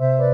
you.